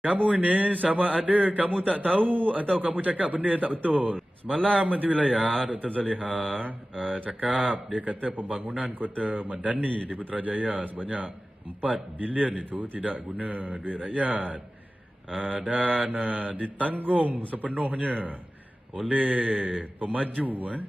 Kamu ini sama ada kamu tak tahu atau kamu cakap benda yang tak betul. Semalam Menteri Wilayah Dr. Zaliha uh, cakap dia kata pembangunan kota Madani di Putrajaya sebanyak 4 bilion itu tidak guna duit rakyat. Uh, dan uh, ditanggung sepenuhnya oleh pemaju eh.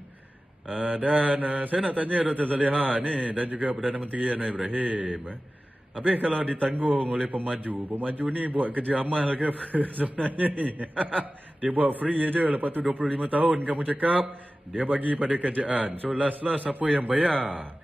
Uh, dan uh, saya nak tanya Dr. Zaliha ni dan juga Perdana Menteri Anwar Ibrahim eh. Habis kalau ditanggung oleh pemaju, pemaju ni buat kerja amal ke apa sebenarnya ni? dia buat free aja lepas tu 25 tahun kamu cakap dia bagi pada kerajaan. So last-last siapa yang bayar?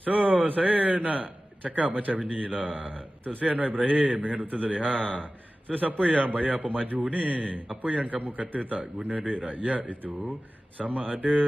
So saya nak cakap macam inilah. Tok Sri Anwar Ibrahim dengan Dr. Zaliha. So siapa yang bayar pemaju ni? Apa yang kamu kata tak guna duit rakyat itu sama ada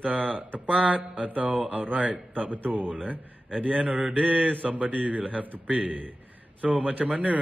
tak tepat atau outright tak betul eh? At the end of the day, somebody will have to pay. So macam mana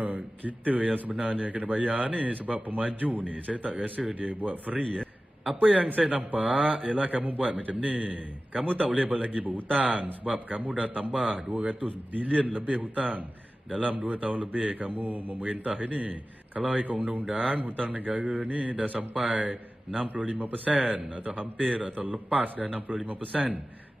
kita yang sebenarnya kena bayar ni sebab pemaju ni saya tak rasa dia buat free eh. Apa yang saya nampak ialah kamu buat macam ni. Kamu tak boleh lagi berhutang sebab kamu dah tambah 200 bilion lebih hutang dalam 2 tahun lebih kamu memerintah ini. Kalau ikut undang-undang hutang negara ni dah sampai 65% atau hampir atau lepas dah 65%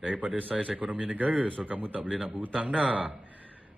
daripada saiz ekonomi negara. So kamu tak boleh nak berhutang dah.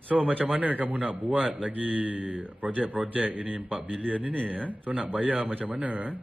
So macam mana kamu nak buat lagi projek-projek ini 4 bilion ini eh? So nak bayar macam mana?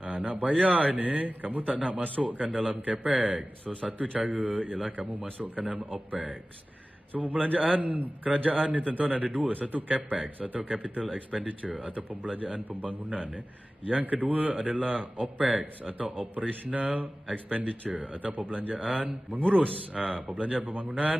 Ha, nak bayar ini kamu tak nak masukkan dalam capex. So satu cara ialah kamu masukkan dalam opex. So pembelanjaan kerajaan ni tentuan ada dua, satu capex atau capital expenditure atau pembelanjaan pembangunan eh. Yang kedua adalah opex atau operational expenditure atau pembelanjaan mengurus ha, pembelanjaan pembangunan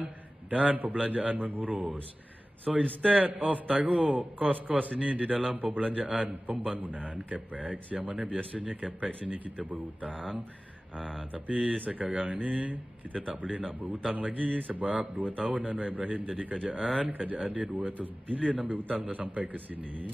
dan pembelanjaan mengurus. So instead of taruh kos-kos ini di dalam pembelanjaan pembangunan capex yang mana biasanya capex ini kita berhutang Ha, tapi sekarang ni kita tak boleh nak berhutang lagi sebab 2 tahun Anwar Ibrahim jadi kerajaan, kerajaan dia 200 bilion ambil hutang dah sampai ke sini.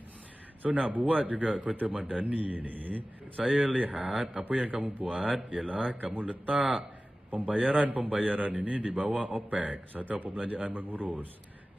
So nak buat juga kota Madani ni, saya lihat apa yang kamu buat ialah kamu letak pembayaran-pembayaran ini di bawah OPEX atau pembelanjaan mengurus.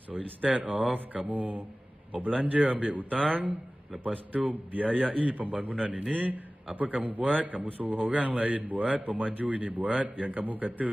So instead of kamu berbelanja ambil hutang, lepas tu biayai pembangunan ini, apa kamu buat? Kamu suruh orang lain buat, pemaju ini buat yang kamu kata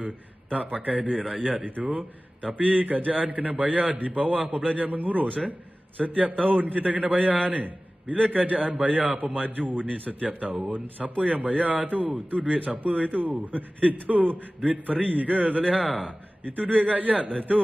tak pakai duit rakyat itu. Tapi kerajaan kena bayar di bawah perbelanjaan mengurus. Eh? Setiap tahun kita kena bayar ni. Bila kerajaan bayar pemaju ni setiap tahun, siapa yang bayar tu? Tu duit siapa itu? itu duit free ke Zaleha? Itu duit rakyat lah tu.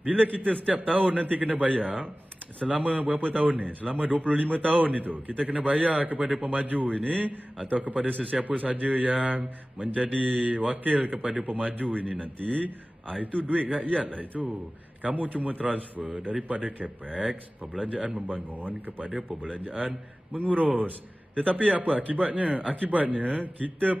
Bila kita setiap tahun nanti kena bayar, selama berapa tahun ni? Selama 25 tahun itu kita kena bayar kepada pemaju ini atau kepada sesiapa saja yang menjadi wakil kepada pemaju ini nanti, ah itu duit rakyat lah itu. Kamu cuma transfer daripada capex, perbelanjaan membangun kepada perbelanjaan mengurus. Tetapi apa akibatnya? Akibatnya kita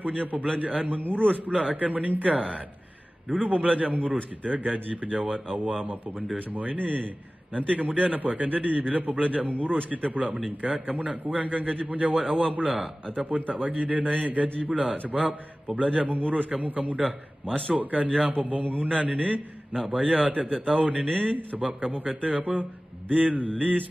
punya perbelanjaan mengurus pula akan meningkat. Dulu pembelanjaan mengurus kita, gaji penjawat awam apa benda semua ini. Nanti kemudian apa akan jadi? Bila perbelanjaan mengurus kita pula meningkat, kamu nak kurangkan gaji penjawat awam pula? Ataupun tak bagi dia naik gaji pula? Sebab perbelanjaan mengurus kamu kamu dah masukkan yang pembangunan ini nak bayar tiap-tiap tahun ini. Sebab kamu kata apa? Bill lease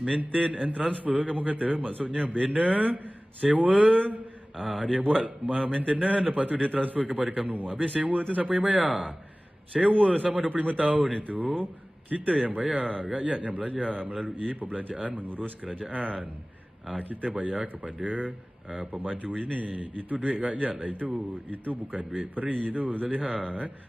maintain and transfer kamu kata. Maksudnya banner sewa ah dia buat maintenance lepas tu dia transfer kepada kamu habis sewa tu siapa yang bayar sewa selama 25 tahun itu kita yang bayar, rakyat yang belajar melalui perbelanjaan mengurus kerajaan. Ha, kita bayar kepada uh, pemaju ini. Itu duit rakyat lah itu. Itu bukan duit free tu Zaliha. Eh.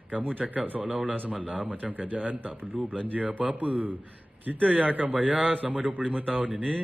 Kamu cakap seolah-olah semalam macam kerajaan tak perlu belanja apa-apa. Kita yang akan bayar selama 25 tahun ini,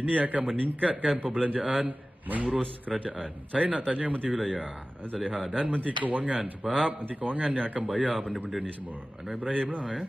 ini akan meningkatkan perbelanjaan mengurus kerajaan. Saya nak tanya Menteri Wilayah eh, Zaliha dan Menteri Kewangan sebab Menteri Kewangan yang akan bayar benda-benda ni semua. Anwar Ibrahim lah ya.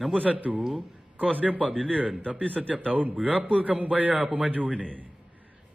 Nombor satu, kos dia 4 bilion. Tapi setiap tahun, berapa kamu bayar pemaju ini?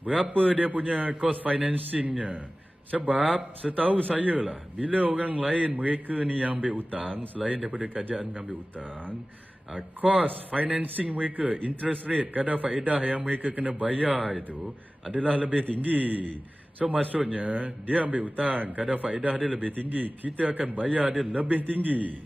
Berapa dia punya cost financingnya? Sebab setahu saya lah, bila orang lain mereka ni yang ambil hutang, selain daripada kerajaan mengambil hutang, uh, cost financing mereka, interest rate, kadar faedah yang mereka kena bayar itu adalah lebih tinggi. So maksudnya, dia ambil hutang, kadar faedah dia lebih tinggi. Kita akan bayar dia lebih tinggi.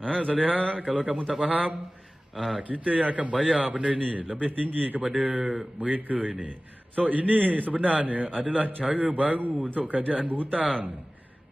Ha, Zaliha, kalau kamu tak faham, Ah, kita yang akan bayar benda ni lebih tinggi kepada mereka ini. So ini sebenarnya adalah cara baru untuk kerajaan berhutang.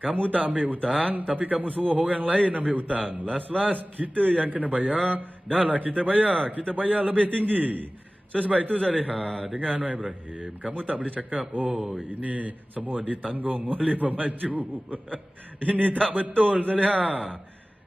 Kamu tak ambil hutang tapi kamu suruh orang lain ambil hutang. Last-last kita yang kena bayar, dah lah kita bayar. Kita bayar lebih tinggi. So sebab itu Zaleha dengan Anwar Ibrahim, kamu tak boleh cakap, oh ini semua ditanggung oleh pemaju. ini tak betul Zaleha.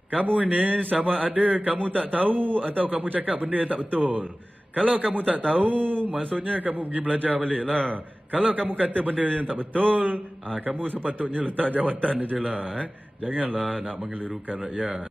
Kamu ini sama ada kamu tak tahu atau kamu cakap benda yang tak betul. Kalau kamu tak tahu, maksudnya kamu pergi belajar balik lah. Kalau kamu kata benda yang tak betul, ah, kamu sepatutnya letak jawatan je lah. Eh. Janganlah nak mengelirukan rakyat.